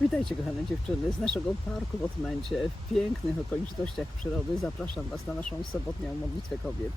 Witajcie kochane dziewczyny z naszego parku w Otmęcie. W pięknych okolicznościach przyrody zapraszam Was na naszą sobotnią modlitwę kobiet.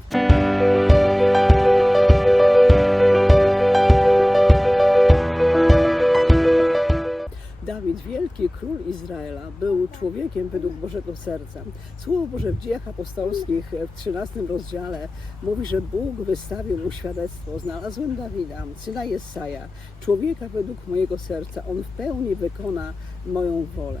Wielki król Izraela, był człowiekiem według Bożego serca. Słowo Boże w dziejach apostolskich w 13 rozdziale mówi, że Bóg wystawił mu świadectwo. Znalazłem Dawida, syna Jesaja, człowieka według mojego serca. On w pełni wykona moją wolę.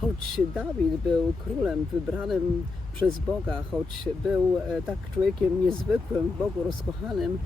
Choć Dawid był królem wybranym przez Boga, choć był e, tak człowiekiem niezwykłym, Bogu rozkochanym,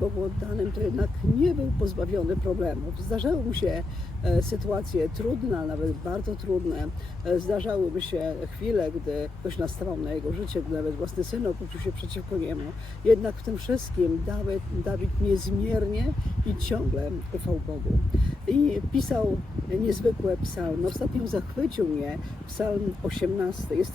Bogu oddanym, to jednak nie był pozbawiony problemów. Zdarzały mu się e, sytuacje trudne, a nawet bardzo trudne. E, Zdarzały mu się chwile, gdy ktoś nastawał na jego życie, gdy nawet własny syn obrócił się przeciwko niemu. Jednak w tym wszystkim Dawid, Dawid niezmiernie i ciągle ufał Bogu. I pisał niezwykłe psalmy. Ostatnio zachwycił mnie psalm 18. Jest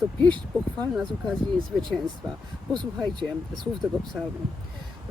to pieśń pochwalna z okazji zwycięstwa. Posłuchajcie słów tego psalmu.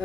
E,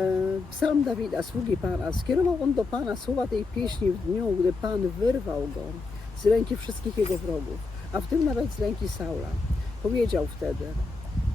Psalm Dawida, sługi Pana. Skierował on do Pana słowa tej pieśni w dniu, gdy Pan wyrwał go z ręki wszystkich jego wrogów, a w tym nawet z ręki Saula. Powiedział wtedy: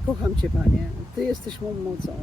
Kocham Cię, Panie, Ty jesteś mą mocą,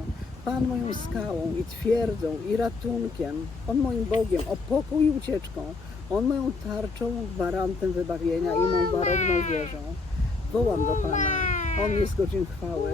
Pan moją skałą i twierdzą i ratunkiem, On moim Bogiem, opoką i ucieczką, On moją tarczą, gwarantem wybawienia i mą warowną wieżą. Wołam do Pana, On jest godzin chwały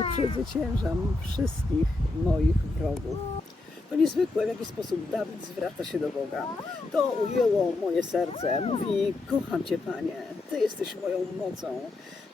i przezwyciężam wszystkich moich wrogów. To niezwykłe, w jaki sposób Dawid zwraca się do Boga. To ujęło moje serce. Mówi, kocham Cię, Panie, Ty jesteś moją mocą,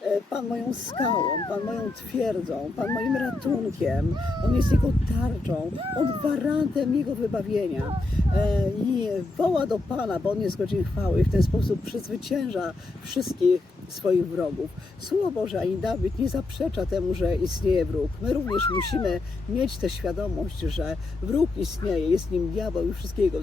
e, Pan moją skałą, Pan moją twierdzą, Pan moim ratunkiem. On jest Jego tarczą, On gwarantem Jego wybawienia. E, I woła do Pana, bo On jest godzin chwały i w ten sposób przezwycięża wszystkich swoich wrogów. Słowo Boże ani Dawid nie zaprzecza temu, że istnieje wróg. My również musimy mieć tę świadomość, że wróg istnieje, jest nim diabeł i wszystkie jego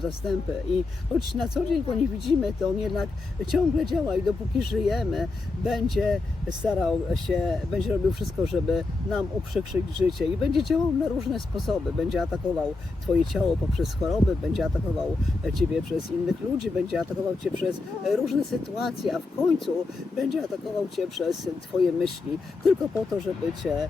zastępy. I choć na co dzień go nie widzimy, to on jednak ciągle działa i dopóki żyjemy, będzie starał się, będzie robił wszystko, żeby nam uprzykrzyć życie i będzie działał na różne sposoby. Będzie atakował Twoje ciało poprzez choroby, będzie atakował Ciebie przez innych ludzi, będzie atakował Cię przez różne sytuacje, a w końcu będzie atakował Cię przez Twoje myśli, tylko po to, żeby Cię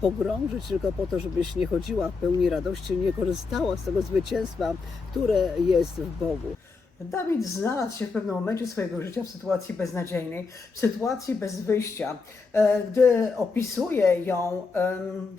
pogrążyć, tylko po to, żebyś nie chodziła w pełni radości, nie korzystała z tego zwycięstwa, które jest w Bogu. Dawid znalazł się w pewnym momencie swojego życia w sytuacji beznadziejnej, w sytuacji bez wyjścia. E, Gdy opisuje ją,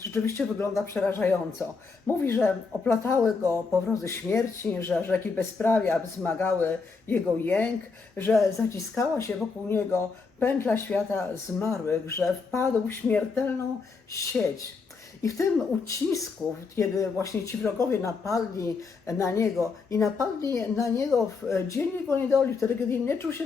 rzeczywiście wygląda przerażająco. Mówi, że oplatały go powrozy śmierci, że rzeki bezprawia wzmagały jego jęk, że zaciskała się wokół niego pętla świata zmarłych, że wpadł w śmiertelną sieć. I w tym ucisku, kiedy właśnie ci wrogowie napadli na niego i napadli na niego w dzień jego niedoli, wtedy, kiedy nie czuł się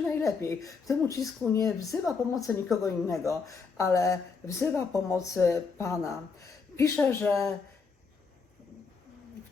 najlepiej, w tym ucisku nie wzywa pomocy nikogo innego, ale wzywa pomocy Pana. Pisze, że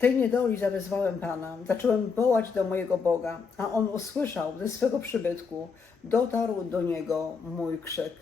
tej niedoli zawezwałem Pana, zacząłem wołać do mojego Boga, a On usłyszał ze swego przybytku, dotarł do Niego mój krzyk.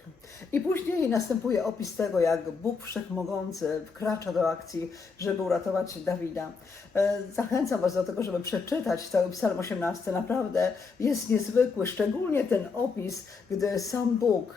I później następuje opis tego, jak Bóg Wszechmogący wkracza do akcji, żeby uratować Dawida. E, Zachęcam Was do tego, żeby przeczytać cały Psalm 18. Naprawdę jest niezwykły, szczególnie ten opis, gdy sam Bóg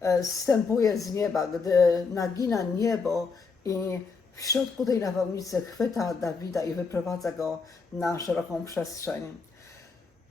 e, zstępuje z nieba, gdy nagina niebo i w środku tej nawałnicy chwyta Dawida i wyprowadza go na szeroką przestrzeń.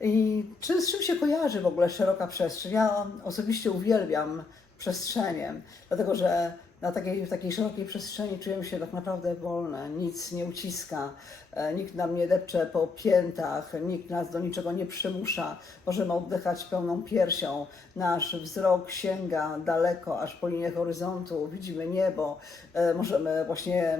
I czy, z czym się kojarzy w ogóle szeroka przestrzeń? Ja osobiście uwielbiam przestrzenie, dlatego że na takiej, w takiej szerokiej przestrzeni czujemy się tak naprawdę wolne, nic nie uciska, e, nikt nam nie depcze po piętach, nikt nas do niczego nie przymusza. Możemy oddychać pełną piersią, nasz wzrok sięga daleko, aż po linię horyzontu, widzimy niebo, e, możemy właśnie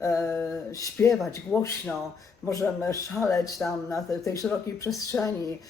e, śpiewać głośno, możemy szaleć tam na te, tej szerokiej przestrzeni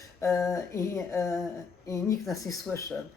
i, i nikt nas nie słyszy.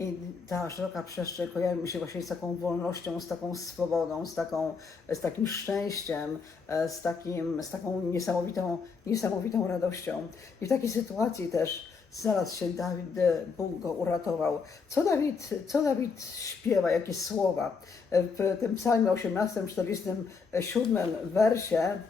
I ta szeroka przestrzeń kojarzy mi się właśnie z taką wolnością, z taką swobodą, z, taką, z takim szczęściem, e, z, takim, z taką niesamowitą, niesamowitą radością. I w takiej sytuacji też znalazł się Dawid, gdy Bóg go uratował. Co Dawid, co Dawid śpiewa, jakie słowa? W tym psalmie 18, 47 wersie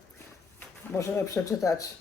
możemy przeczytać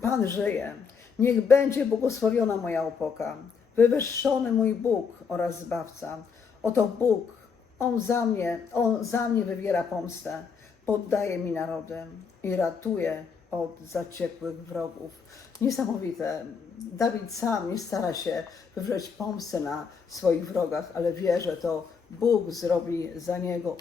Pan żyje. Niech będzie błogosławiona moja opoka, wywyższony mój Bóg oraz Zbawca. Oto Bóg, On za mnie, On za mnie wywiera pomstę, poddaje mi narody i ratuje od zaciekłych wrogów. Niesamowite. Dawid sam nie stara się wywrzeć pomsty na swoich wrogach, ale wie, że to Bóg zrobi za niego.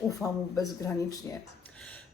Ufa mu bezgranicznie.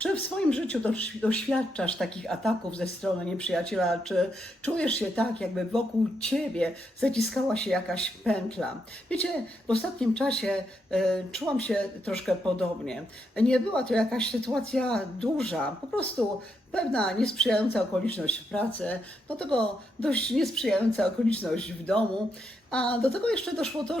Czy w swoim życiu doś- doświadczasz takich ataków ze strony nieprzyjaciela? Czy czujesz się tak, jakby wokół ciebie zaciskała się jakaś pętla? Wiecie, w ostatnim czasie e, czułam się troszkę podobnie. Nie była to jakaś sytuacja duża, po prostu pewna niesprzyjająca okoliczność w pracy, do tego dość niesprzyjająca okoliczność w domu, a do tego jeszcze doszło to,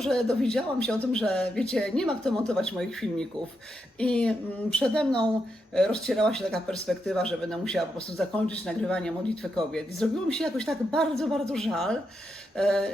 że dowiedziałam się o tym, że wiecie, nie ma kto montować moich filmików. I mm, przede mną e, rozcierała się taka perspektywa, że będę musiała po prostu zakończyć nagrywanie modlitwy kobiet. I zrobiło mi się jakoś tak bardzo, bardzo żal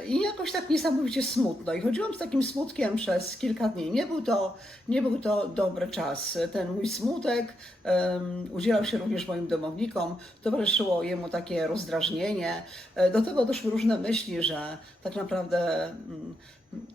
i jakoś tak niesamowicie smutno i chodziłam z takim smutkiem przez kilka dni. Nie był to, nie był to dobry czas. Ten mój smutek em, udzielał się również moim domownikom, towarzyszyło jemu takie rozdrażnienie. E, Do tego doszły różne myśli, że tak naprawdę mm,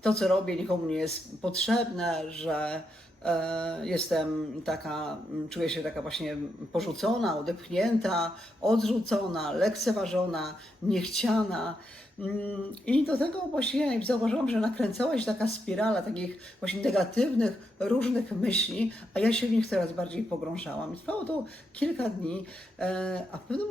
to, co robię, nikomu nie jest potrzebne, że e, jestem taka, mm, czuję się taka właśnie porzucona, odepchnięta, odrzucona, lekceważona, niechciana. Mm, I do tego właśnie zauważyłam, że nakręcała się taka spirala takich właśnie negatywnych, różnych myśli, a ja się w nich coraz bardziej pogrążałam. I trwało to kilka dni, e, a w pewnym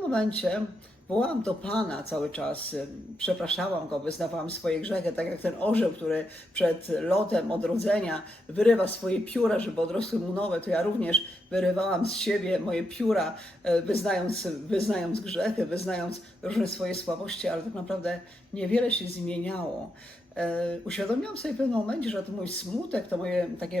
momencie wołałam do Pana cały czas, przepraszałam Go, wyznawałam swoje grzechy, tak jak ten orzeł, który przed lotem odrodzenia wyrywa swoje pióra, żeby odrosły mu nowe, to ja również wyrywałam z siebie moje pióra, e, wyznając, wyznając grzechy, wyznając różne swoje słabości, ale tak naprawdę niewiele się zmieniało. E, Uświadomiłam sobie w pewnym momencie, że to mój smutek, to moje takie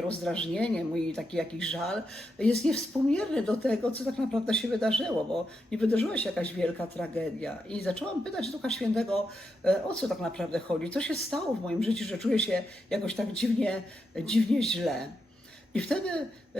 rozdrażnienie, mój taki jakiś żal jest niewspółmierny do tego, co tak naprawdę się wydarzyło, bo nie wydarzyła się jakaś wielka tragedia. I zaczęłam pytać Ducha Świętego, e, o co tak naprawdę chodzi, co się stało w moim życiu, że czuję się jakoś tak dziwnie, dziwnie źle. I wtedy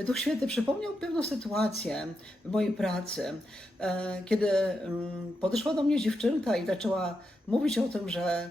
Duch Święty przypomniał pewną sytuację w mojej pracy, e, kiedy mm, podeszła do mnie dziewczynka i zaczęła mówić o tym, że e,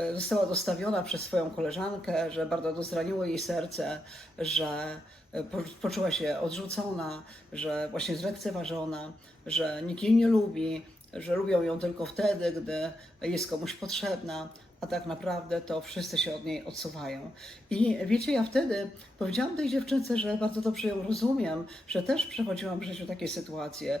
została dostawiona przez swoją koleżankę, że bardzo to zraniło jej serce, że e, po- poczuła się odrzucona, że właśnie zlekceważona, że nikt jej nie lubi, że lubią ją tylko wtedy, gdy jest komuś potrzebna, a tak naprawdę to wszyscy się od niej odsuwają. I wiecie, ja wtedy powiedziałam tej dziewczynce, że bardzo dobrze ją rozumiem, że też przechodziłam w życiu takie sytuacje.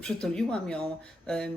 Przytuliłam ją,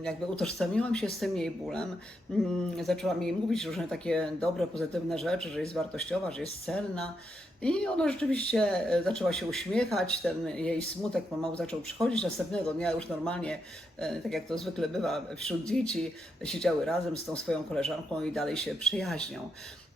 jakby utożsamiłam się z tym jej bólem, Mm, zaczęłam jej mówić różne takie dobre, pozytywne rzeczy, że jest wartościowa, że jest cenna. I ona rzeczywiście e, zaczęła się uśmiechać, ten jej smutek pomału zaczął przychodzić. Następnego dnia już normalnie, e, tak jak to zwykle bywa wśród dzieci, siedziały razem z tą swoją koleżanką i dalej się przyjaźnią.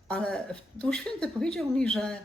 Ale Duch Święty powiedział mi, że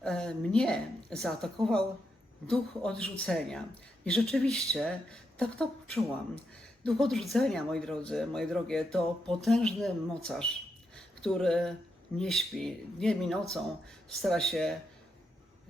e, mnie zaatakował duch odrzucenia. I rzeczywiście tak to poczułam. Duch odrzucenia, moi drodzy, moje drogie, to potężny mocarz, który nie śpi dniem i nocą, stara się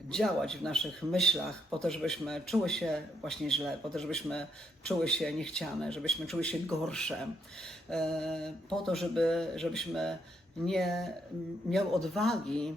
działać w naszych myślach po to, żebyśmy czuły się właśnie źle, po to, żebyśmy czuły się niechciane, żebyśmy czuły się gorsze, e, po to, żeby, żebyśmy nie miały odwagi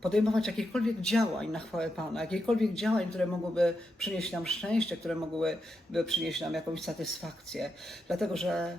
podejmować jakichkolwiek działań na chwałę Pana, jakichkolwiek działań, które mogłyby przynieść nam szczęście, które mogłyby przynieść nam jakąś satysfakcję. Dlatego, że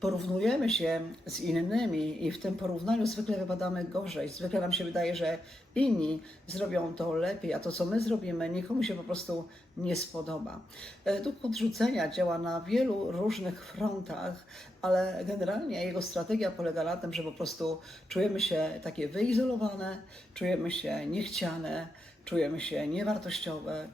porównujemy się z innymi i w tym porównaniu zwykle wypadamy gorzej. Zwykle nam się wydaje, że inni zrobią to lepiej, a to, co my zrobimy, nikomu się po prostu nie spodoba. E, Duch odrzucenia działa na wielu różnych frontach, ale generalnie jego strategia polega na tym, że po prostu czujemy się takie wyizolowane, czujemy się niechciane, czujemy się niewartościowe,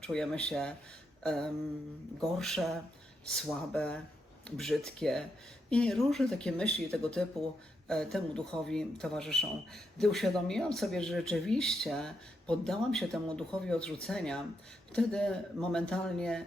czujemy się em, gorsze, słabe, brzydkie i różne takie myśli tego typu e, temu duchowi towarzyszą. Gdy uświadomiłam sobie, że rzeczywiście poddałam się temu duchowi odrzucenia, wtedy momentalnie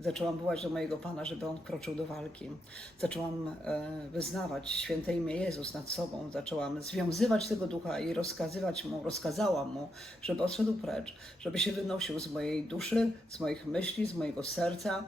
zaczęłam wołać do mojego Pana, żeby On kroczył do walki. Zaczęłam e, wyznawać święte imię Jezus nad sobą. Zaczęłam związywać tego ducha i rozkazywać Mu, rozkazałam Mu, żeby odszedł precz, żeby się wynosił z mojej duszy, z moich myśli, z mojego serca.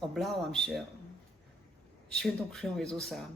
Oblałam się świętą krwią Jezusa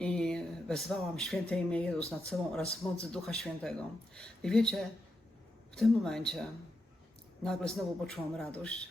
i wezwałam święte imię Jezus nad sobą oraz moc Ducha Świętego. I wiecie, w tym momencie nagle znowu poczułam radość.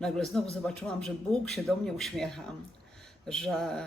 Nagle znowu zobaczyłam, że Bóg się do mnie uśmiecha, że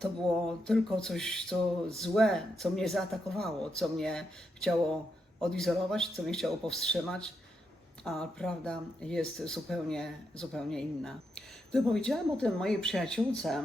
to było tylko coś, co złe, co mnie zaatakowało, co mnie chciało odizolować, co mnie chciało powstrzymać, a prawda jest zupełnie, zupełnie inna. Gdy powiedziałam o tym mojej przyjaciółce,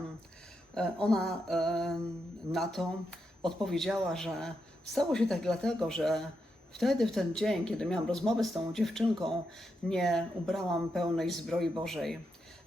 e, ona e, na to odpowiedziała, że stało się tak dlatego, że wtedy, w ten dzień, kiedy miałam rozmowę z tą dziewczynką, nie ubrałam pełnej zbroi Bożej.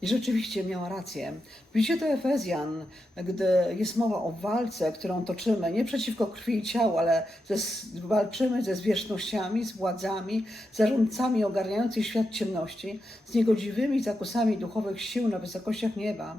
I rzeczywiście miała rację. Widzicie to Efezjan, gdy jest mowa o walce, którą toczymy, nie przeciwko krwi i ciału, ale ze, walczymy ze zwierzchnościami, z władzami, zarządcami ogarniających świat ciemności, z niegodziwymi zakusami duchowych sił na wysokościach nieba.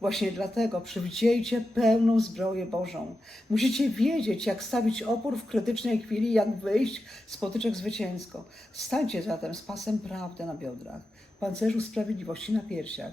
Właśnie dlatego przywdziejcie pełną zbroję Bożą. Musicie wiedzieć, jak stawić opór w krytycznej chwili, jak wyjść z potyczek zwycięsko. Stańcie zatem z pasem prawdy na biodrach, pancerzu sprawiedliwości na piersiach.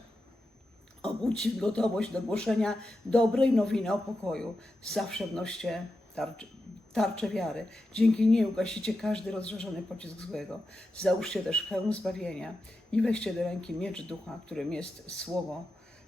Obudźcie gotowość do głoszenia dobrej nowiny o pokoju. Zawsze wnoście tarcze, tarczę wiary. Dzięki niej ugasicie każdy rozżarzony pocisk złego. Załóżcie też hełm zbawienia i weźcie do ręki miecz ducha, którym jest słowo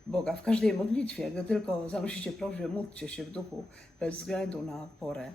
Boga. W każdej modlitwie, gdy tylko zanosicie prośbę, módlcie się w duchu bez względu na porę.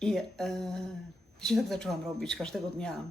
I e, dzisiaj tak zaczęłam robić każdego dnia.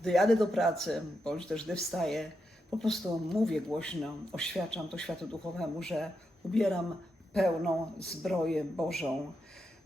Gdy jadę do pracy, bądź też gdy wstaję, po prostu mówię głośno, oświadczam to światu duchowemu, że ubieram pełną zbroję Bożą.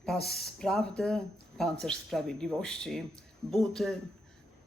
Pas prawdy, pancerz sprawiedliwości, buty,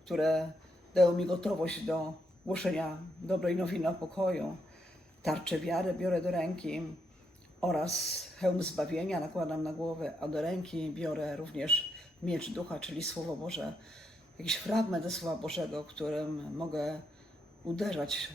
które dają mi gotowość do głoszenia dobrej nowiny o pokoju tarczę wiary biorę do ręki oraz hełm zbawienia nakładam na głowę, a do ręki biorę również miecz ducha, czyli Słowo Boże. Jakiś fragment ze Słowa Bożego, którym mogę uderzać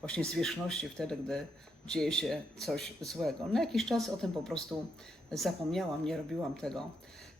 właśnie z wierzchności wtedy, gdy dzieje się coś złego. Na jakiś czas o tym po prostu zapomniałam, nie robiłam tego.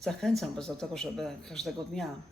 Zachęcam Was do tego, żeby każdego dnia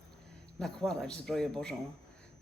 nakładać zbroję Bożą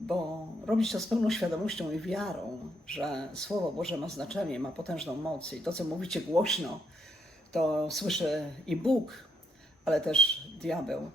bo robić to z pełną świadomością i wiarą, że Słowo Boże ma znaczenie, ma potężną moc i to, co mówicie głośno, to słyszy i Bóg, ale też diabeł.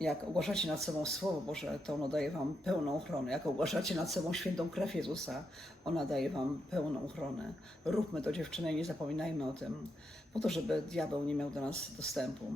Jak ogłaszacie nad sobą Słowo Boże, to ono daje Wam pełną ochronę. Jak ogłaszacie nad sobą świętą krew Jezusa, ona daje Wam pełną ochronę. Róbmy to, dziewczyny, i nie zapominajmy o tym, po to, żeby diabeł nie miał do nas dostępu.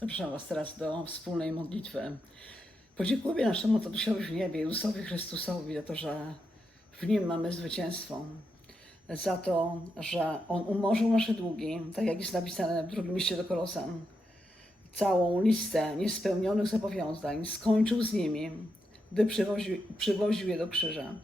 Zapraszam Was teraz do wspólnej modlitwy. Podziękuję naszemu Tatusiowi w niebie, Jezusowi Chrystusowi za to, że w Nim mamy zwycięstwo. Za to, że On umorzył nasze długi, tak jak jest napisane w drugim liście do Kolosan. Całą listę niespełnionych zobowiązań skończył z nimi, gdy przywoził, przywoził je do krzyża.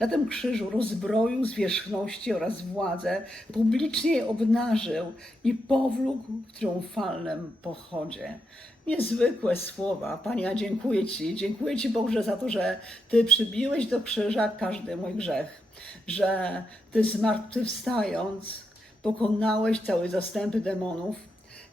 Na tym krzyżu rozbroił zwierzchności oraz władzę, publicznie je obnażył i powlókł w triumfalnym pochodzie. Niezwykłe słowa. Panie, ja dziękuję Ci. Dziękuję Ci, Boże, za to, że Ty przybiłeś do krzyża każdy mój grzech. Że Ty zmartwychwstając pokonałeś całe zastępy demonów.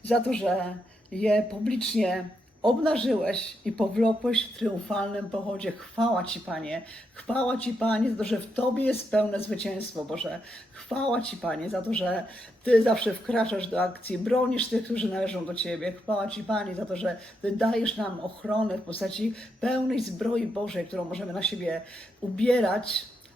Za to, że je publicznie obnażyłeś i powlokłeś w triumfalnym pochodzie. Chwała Ci, Panie. Chwała Ci, Panie, za to, że w Tobie jest pełne zwycięstwo, Boże. Chwała Ci, Panie, za to, że Ty zawsze wkraczasz do akcji, bronisz tych, którzy należą do Ciebie. Chwała Ci, Panie, za to, że Ty dajesz nam ochronę w postaci pełnej zbroi Bożej, którą możemy na siebie ubierać,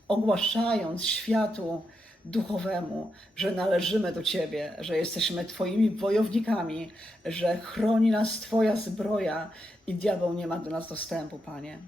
ogłaszając światu, duchowemu, że należymy do Ciebie, że jesteśmy Twoimi wojownikami, że chroni nas Twoja zbroja i diabeł nie ma do nas dostępu, Panie.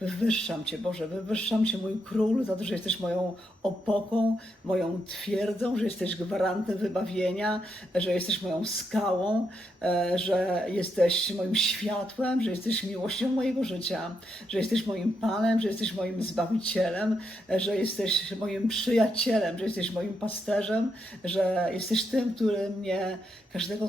Wywyższam Cię, Boże, wywyższam Cię, mój król, za to, że jesteś moją opoką, moją twierdzą, że jesteś gwarantem wybawienia, że jesteś moją skałą, e, że jesteś moim światłem, że jesteś miłością mojego życia, że jesteś moim Panem, że jesteś moim Zbawicielem, e, że jesteś moim przyjacielem, że jesteś moim pasterzem, że jesteś tym, który mnie każdego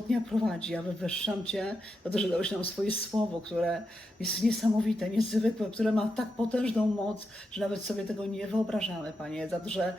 dnia prowadzi. Ja wywyższam Cię za to, że dałeś nam swoje słowo, które jest niesamowite, niezwykłe, które ma tak potężną moc, że nawet sobie tego nie wyobrażamy, Panie, że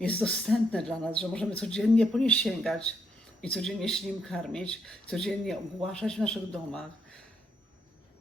jest dostępne dla nas, że możemy codziennie po nie sięgać i codziennie się nim karmić, codziennie ogłaszać w naszych domach.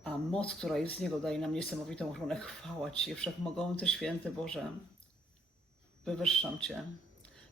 A moc, która jest z niego, daje nam niesamowitą ochronę. Chwała Ci, Wszechmogący Święty Boże. wywyższam Cię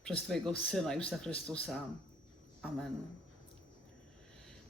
przez Twojego Syna Jezusa Chrystusa. Amen.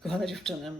Kochane dziewczyny,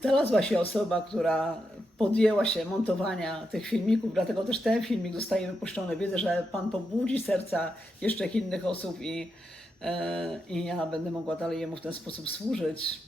znalazła się osoba, która podjęła się montowania tych filmików, dlatego też ten filmik zostaje wypuszczony. Widzę, że Pan pobudzi serca jeszcze innych osób i, e, i ja będę mogła dalej Jemu w ten sposób służyć.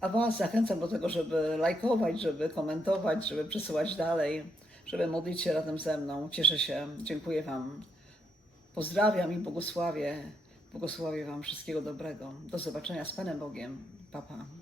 A Was zachęcam do tego, żeby lajkować, żeby komentować, żeby przesyłać dalej, żeby modlić się razem ze mną. Cieszę się, dziękuję Wam. Pozdrawiam i błogosławię. Błogosławię Wam wszystkiego dobrego. Do zobaczenia z Panem Bogiem. Pa, pa.